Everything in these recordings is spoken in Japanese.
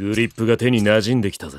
グリップが手に馴染んできたぜ。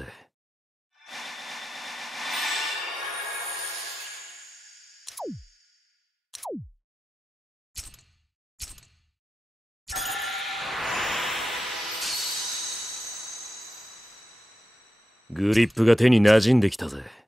グリップが手に馴染んできたぜ。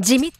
地味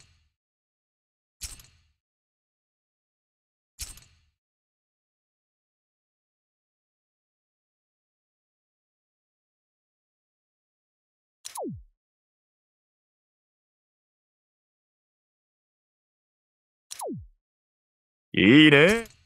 いいね。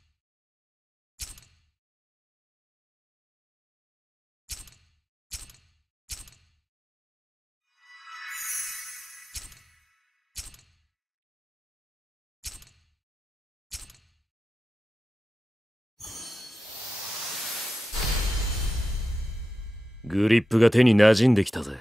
グリップが手に馴染んできたぜ。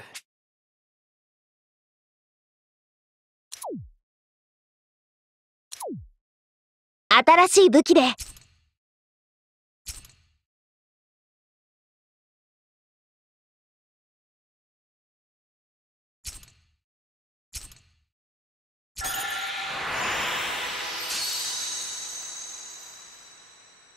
新しい武器で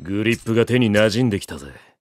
グリップが手に馴染んできたぜ。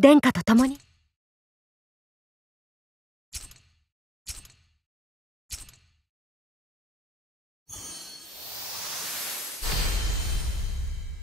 殿下と共に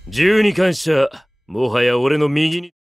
銃に関しては、もはや俺の右に。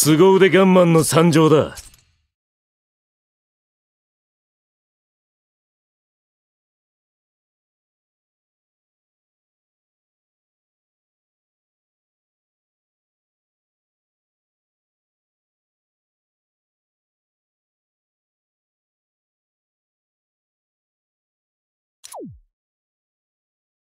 凄腕ガンマンの参上だ。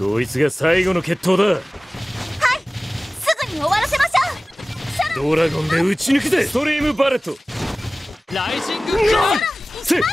こいつが最後の決闘だ。すぐに終わらせましょドラゴンで打ち抜くぜ。ストリームバレット。ライジングクラウンせっう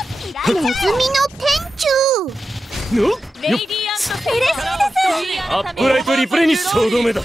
ネズミの天中のレイディアント嬉しいです。アップライトリプレイに総止めだ。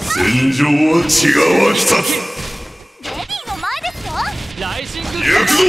戦場は血が湧き立つレディの前ですよ。ライジングク行くぞ。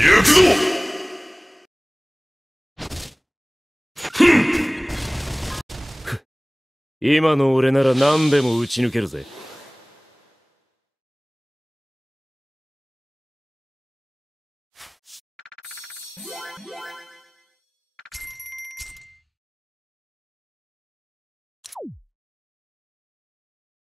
行くぞ今の俺なら何でも打ち抜けるぜ。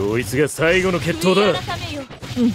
こいつが最後の決闘だ。うん。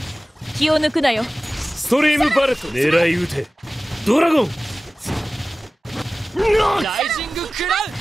気を抜くなよ。ストリームバレット狙い撃て。ドラゴン。ライジングクラウン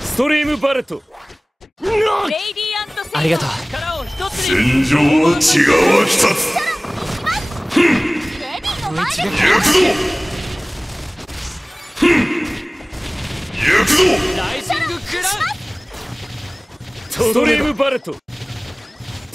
ストリームバレット。レイディアントセイバーありがとう。戦場は血が湧き立つ。レディの前です。行くぞ。ふん行くぞ。rising crown stream bullet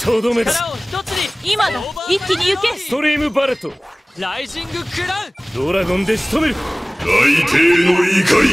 とどめだ力を一つに今だ一気に行け。 stream bullet。 rising crown ドラゴンで仕留める。大帝の怒り。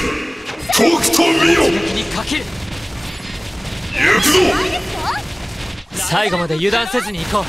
とくと見よ。気にかける。行くぞ。最後まで油断せずに行こう。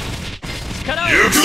力を行くぞ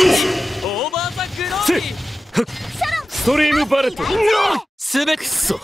over the glory。ストリームバレット。すべて。くそ。打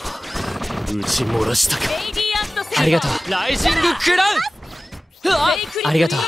ち漏らしたか。ありがとう。ライジングクラウンありがとう。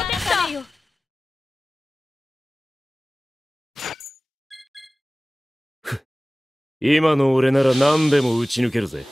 今の俺なら何でも打ち抜けるぜ。